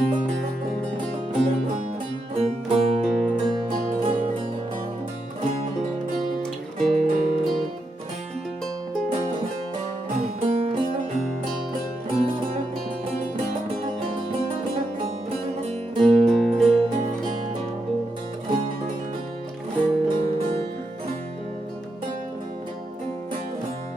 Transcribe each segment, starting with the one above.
Aldı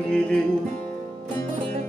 gelin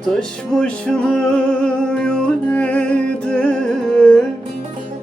taş başını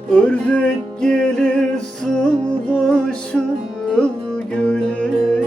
Ördek gelir su başını göl eder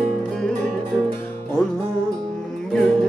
Anam göl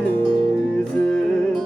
eder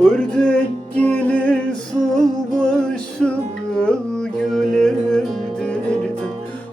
Ördek gelir su başına göl eder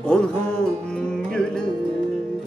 Anam göl eder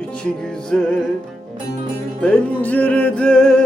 İki güzel pencereden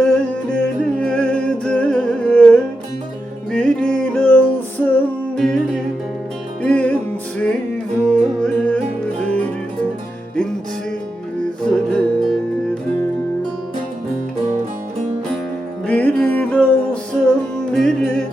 alsam biri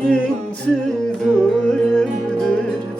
intizar eder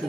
Şu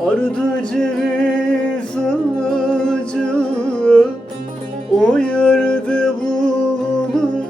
ardı ceviz ağacı O yerde bulunur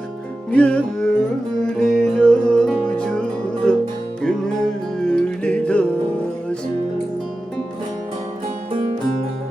gönül ilacı da Gönül ilacı.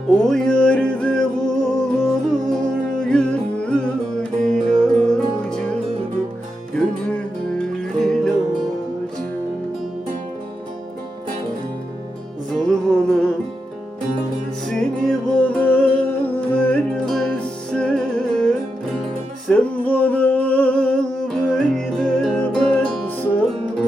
O yerde bulunur gönül ilacı da Gönül ilacı Seni bana vermezse Sen bana böyle ben sana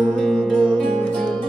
bacım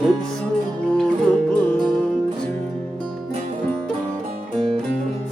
Ben sana bacım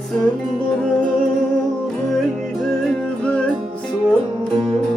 Sen bana böyle ben sana